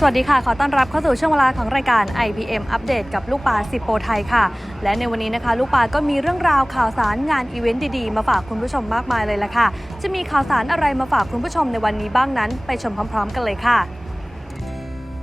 สวัสดีค่ะ ขอต้อนรับเข้าสู่ช่วงเวลาของรายการ IPM อัปเดตกับลูกปลาสิบโปรไทยค่ะ และในวันนี้นะคะ ลูกปลาก็มีเรื่องราวข่าวสารงานอีเวนต์ดีๆ มาฝากคุณผู้ชมมากมายเลยละค่ะ จะมีข่าวสารอะไรมาฝากคุณผู้ชมในวันนี้บ้างนั้น ไปชมพร้อม ๆ กันเลยค่ะ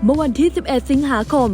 เมื่อวันที่ 11 สิงหาคม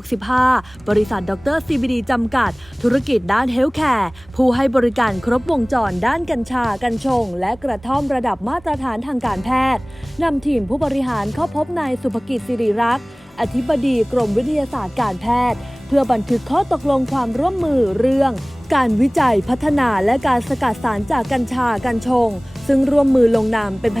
2565 บริษัทดร CBD จำกัด ธุรกิจด้านเฮลท์แคร์ผู้ให้บริการครบวงจรด้านกัญชา กัญชง และกระท่อมระดับมาตรฐานทางการแพทย์ นำทีมผู้บริหารเข้าพบนายสุภกิจสิริรักษ์ อธิบดีกรมวิทยาศาสตร์การแพทย์ เพื่อบันทึกข้อตกลงความร่วมมือเรื่อง การวิจัยพัฒนาและการสกัดสารจากกัญชา กัญชง ซึ่งร่วมมือลงนามเป็นพ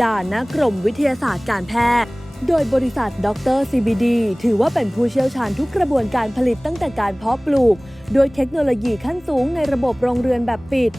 ยานณกรมวิทยาศาสตร์การแพทย์ โดยบริษัทดร CBD ถือว่าเป็นผู้เชี่ยวชาญทุกกระบวนการผลิตตั้งแต่การเพาะปลูก โดยเทคโนโลยีขั้นสูงในระบบโรงเรือนแบบปิด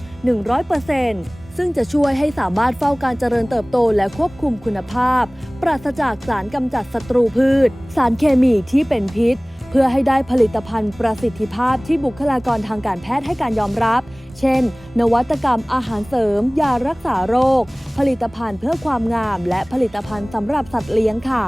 100%ซึ่งจะช่วยให้สามารถเฝ้าการเจริญเติบโตและควบคุมคุณภาพ ปราศจากสารกำจัดศัตรูพืช สารเคมีที่เป็นพิษ เพื่อให้ได้ผลิตภัณฑ์ประสิทธิภาพที่บุคลากรทางการแพทย์ให้การยอมรับ เช่น นวัตกรรมอาหารเสริม ยารักษาโรค ผลิตภัณฑ์เพื่อความงาม และผลิตภัณฑ์สำหรับสัตว์เลี้ยงค่ะ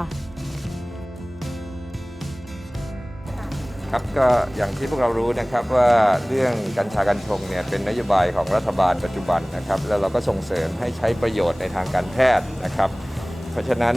ครับก็อย่างที่พวกเรารู้นะครับว่าเรื่องกัญชากัญชงเนี่ยเป็นนโยบายของรัฐบาลปัจจุบันนะครับ แล้วเราก็ส่งเสริมให้ใช้ประโยชน์ในทางการแพทย์นะครับ เพราะฉะนั้น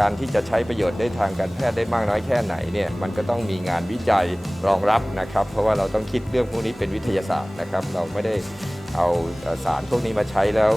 การที่จะใช้ประโยชน์ได้ทางการแพทย์ได้มากน้อยแค่ไหนเนี่ยมันก็ต้องมีงานวิจัยรองรับนะครับ เพราะว่าเราต้องคิดเรื่องพวกนี้เป็นวิทยาศาสตร์นะครับ เราไม่ได้เอาสารพวกนี้มาใช้แล้ว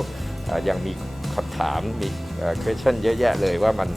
ยังมีคำถามมี question เยอะแยะเลยว่ามัน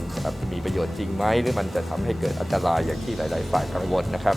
มีประโยชน์จริงไหมหรือมันจะทำให้เกิดอันตรายอย่างที่หลาย ๆ ฝ่ายกังวลนะครับ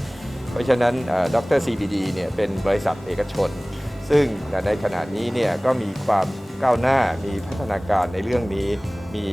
เพราะฉะนั้นดร CBD เนี่ยเป็นบริษัทเอกชน ซึ่งในขณะนี้เนี่ยก็มีความ ก้าวหน้ามีพัฒนาการในเรื่องนี้ มี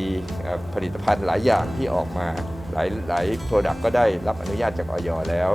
ผลิตภัณฑ์หลายอย่างที่ออกมาหลายหลายโปรดักต์ก็ได้รับอนุญาตจากออยแล้ว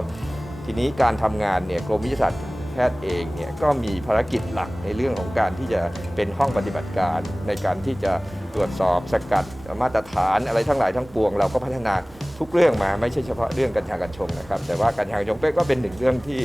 ทีนี้การทำงานเนี่ยกรมวิทยาศาสตร์แพทย์เองเนี่ยก็มีภารกิจหลักในเรื่องของการที่จะเป็นห้องปฏิบัติการในการที่จะตรวจสอบสกัดมาตรฐานอะไรทั้งหลายทั้งปวง เราก็พัฒนาทุกเรื่องมาไม่ใช่เฉพาะเรื่องกัญชากัญชงนะครับ แต่ว่ากัญชากัญชงก็เป็นหนึ่งเรื่องที่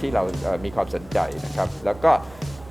ที่เรามีความสนใจนะครับ แล้วก็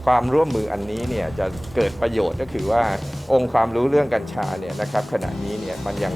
ความร่วมมืออันนี้เนี่ยจะเกิดประโยชน์ก็คือว่าองค์ความรู้เรื่องกัญชาเนี่ยนะครับขณะนี้เนี่ยมันยัง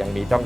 ยังมีต้อง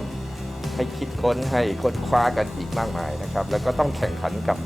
ให้คิดค้นให้ค้นคว้ากันอีกมากมายนะครับ แล้วก็ต้องแข่งขันกับ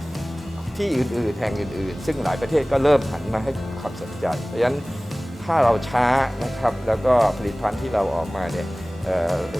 ที่อื่นๆแห่งอื่น ๆ ซึ่งหลายประเทศก็เริ่มหันมาให้ความสนใจ เพราะฉะนั้นถ้าเราช้านะครับ แล้วก็ผลิตภัณฑ์ที่เราออกมาเนี่ย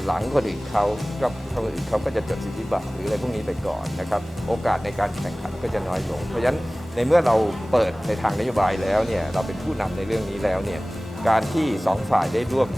หลังคนอื่นเขาก็คนอื่นเขาก็จะจดสิทธิบัตรหรืออะไรพวกนี้ไปก่อนนะครับ โอกาสในการแข่งขันก็จะน้อยลง เพราะฉะนั้นในเมื่อเราเปิดในทางนโยบายแล้วเนี่ยเราเป็นผู้นำในเรื่องนี้แล้วเนี่ยการที่สองฝ่ายได้ร่วม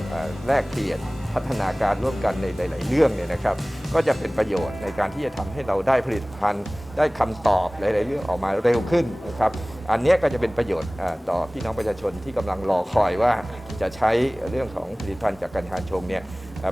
แลกเปลี่ยน พัฒนาการร่วมกันในหลาย ๆ เรื่องเนี่ยนะครับ ก็จะเป็นประโยชน์ในการที่จะทำให้เราได้ผลิตภัณฑ์ได้คำตอบหลาย ๆ เรื่องออกมาเร็วขึ้นนะครับ อันนี้ก็จะเป็นประโยชน์ต่อพี่น้องประชาชนที่กำลังรอคอยว่าจะใช้เรื่องของผลิตภัณฑ์จากกัญชาชงเนี่ย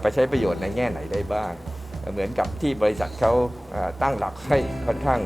ไปใช้ประโยชน์ในแง่ไหนได้บ้าง เหมือนกับที่บริษัทเขาตั้งหลักให้ค่อนข้าง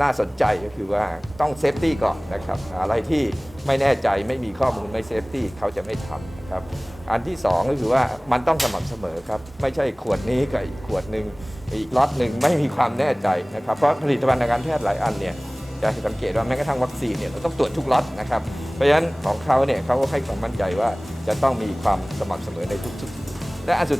น่าสนใจก็คือว่าต้องเซฟตี้ก่อนนะครับอะไรที่ไม่แน่ใจไม่มีข้อมูลไม่เซฟตี้เขาจะไม่ทำนะครับอันที่สองก็คือว่ามันต้องสม่ำเสมอครับ ไม่ใช่ขวดนี้กับอีกขวดหนึ่งอีกล็อตหนึ่งไม่มีความแน่ใจนะครับเพราะผลิตภัณฑ์ทางการแพทย์หลายอันเนี่ยจะสังเกตว่าแม้กระทั่งวัคซีนเนี่ยเราต้องตรวจทุกล็อตนะครับเพราะฉะนั้นของเขาเนี่ยเขาก็ให้ความมั่นใจว่าจะต้องมีความสม่ำเสมอในทุกๆและอันสุ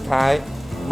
ดท้าย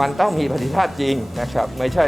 มันต้องมีประสิทธิภาพจริงนะครับไม่ใช่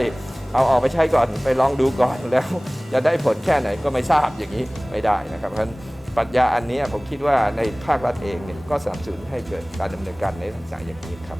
เอาออกไปใช้ก่อนไปลองดูก่อนแล้วจะได้ผลแค่ไหนก็ไม่ทราบอย่างนี้ไม่ได้นะครับเพราะฉะนั้นปรัชญาอันนี้ผมคิดว่าในภาครัฐเองเนี่ยก็สนับสนุนให้เกิดการดำเนินการในลักษณะอย่างนี้ครับ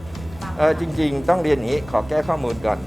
จริงๆ ต้องเรียนนี้ขอแก้ข้อมูลก่อน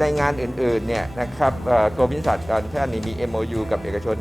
ในงานอื่นๆเนี่ยนะครับกรมวิทยาศาสตร์การแพทย์นี่มี MOU กับเอกชน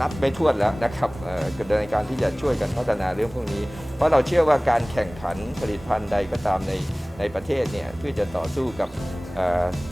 นับไม่ถ้วนแล้วนะครับเอ่อในการที่จะช่วยกันพัฒนาเรื่องพวกนี้ เพราะเราเชื่อว่าการแข่งขันผลิตภัณฑ์ใดก็ตามในในประเทศเนี่ยเพื่อจะต่อสู้กับ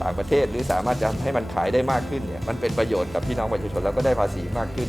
ต่างประเทศ หรือสามารถจะให้มันขายได้มากขึ้นเนี่ยมันเป็นประโยชน์กับพี่น้องประชาชนแล้วก็ได้ภาษีมากขึ้น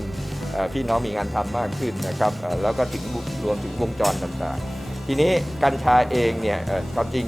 พี่น้องมีงานทำมากขึ้นนะครับแล้วก็ถึงรวมถึงวงจรต่างๆ ทีนี้กัญชาเองเนี่ยเอ่อความจริง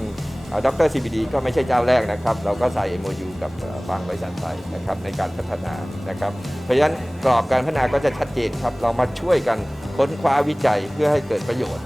ดร CBD ก็ไม่ใช่เจ้าแรกนะครับ เราก็ใส่ MOU กับบางบริษัทไปนะครับในการพัฒนานะครับ เพราะฉะนั้นกรอบการพัฒนาก็จะชัดเจนครับ เรามาช่วยกันค้นคว้าวิจัยเพื่อให้เกิดประโยชน์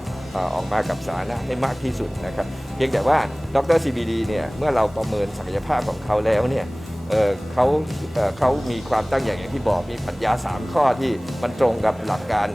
ออกมากับสาธารณะให้มากที่สุดนะครับเพียงแต่ว่าดร CBD เนี่ยเมื่อเราประเมินศักยภาพของเขาแล้วเนี่ยเเขาเเขามีความตั้งอย่างอย่างที่บอกมีปรัชญา 3 ข้อที่มันตรงกับหลักการ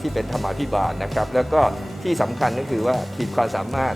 ที่เป็นธรรมาภิบาลนะครับ แล้วก็ที่สำคัญก็คือว่าขีดความสามารถ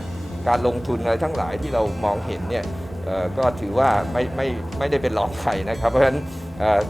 การลงทุนอะไรทั้งหลายที่เรามองเห็นเนี่ยก็ถือว่าไม่ไม่ไม่ได้เป็นรองใครนะครับ เพราะฉะนั้น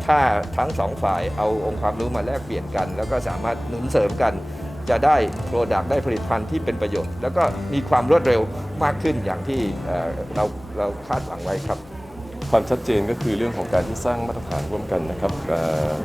ถ้าทั้งสองฝ่ายเอาองค์ความรู้มาแลกเปลี่ยนกัน แล้วก็สามารถหนุนเสริมกัน จะได้โปรดักต์ได้ผลิตภัณฑ์ที่เป็นประโยชน์ แล้วก็มีความรวดเร็วมากขึ้นอย่างที่เราเราคาดหวังไว้ครับความชัดเจนก็คือเรื่องของการที่สร้างมาตรฐานร่วมกันนะครับ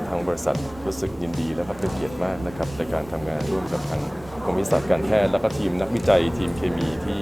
ทางบริษัทรู้สึกยินดีและก็เป็นเกียรติมากนะครับในการทำงานร่วมกับทางกรมวิทยาการแพทย์แล้วก็ทีมนักวิจัยทีมเคมีที่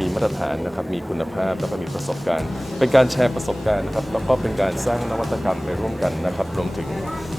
มีมาตรฐานนะครับมีคุณภาพแล้วก็มีประสบการณ์ เป็นการแชร์ประสบการณ์นะครับแล้วก็เป็นการสร้างนวัตกรรมไปร่วมกันนะครับรวมถึง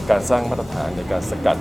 การสร้างมาตรฐานในการสกัด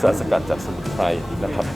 สารสกัดจากสมุนไพรนะครับ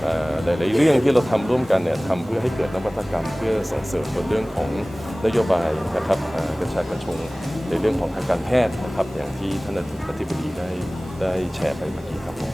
หลายๆเรื่องที่เราทำร่วมกันเนี่ยทำเพื่อให้เกิดนวัตกรรม เพื่อส่งเสริมในเรื่องของนโยบายนะครับกระชายกระชงในเรื่องของทางการแพทย์นะครับ อย่างที่ท่านอธิบดีได้ได้แชร์ไปเมื่อกี้ครับผม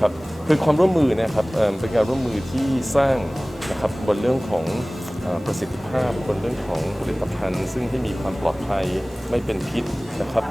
ครับคือความร่วมมือนะครับเป็นการร่วมมือที่สร้างนะครับบนเรื่องของ ประสิทธิภาพบนเรื่องของผลิตภัณฑ์ ซึ่งให้มีความปลอดภัยไม่เป็นพิษนะครับ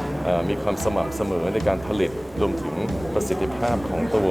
มีความสม่ำเสมอในการผลิตรวมถึงประสิทธิภาพของตัว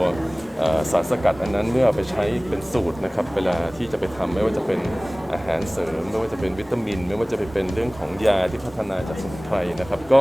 สารสกัดอันนั้นเมื่อไปใช้เป็นสูตรนะครับเวลาที่จะไปทำไม่ว่าจะเป็นอาหารเสริม ไม่ว่าจะเป็นวิตามิน ไม่ว่าจะไปเป็นเรื่องของยาที่พัฒนาจากสมุนไพรนะครับ ก็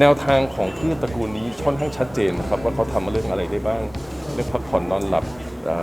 แนวทางของพืชตระกูลนี้ค่อนข้างชัดเจนนะครับว่าเขาทำมาเรื่องอะไรได้บ้าง เรื่องพักผ่อนนอนหลับ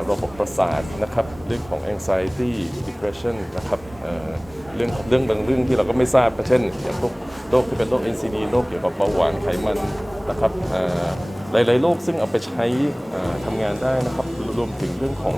ระบบประสาทนะครับเรื่องของ anxiety depression นะครับเเรื่องเรื่องบางเรื่องที่เราก็ไม่ทราบเช่นอย่างพวกโรคที่เป็นโรค NCD โรคเกี่ยวกับเบาหวานไขมันนะครับหลายๆโรคซึ่งเอาไปใช้ทำงานได้นะครับรวมถึงเรื่องของ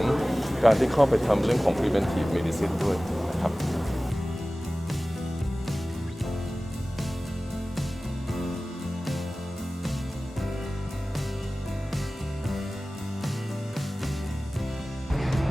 การที่เข้าไปทำเรื่องของ preventive medicine ด้วยนะครับ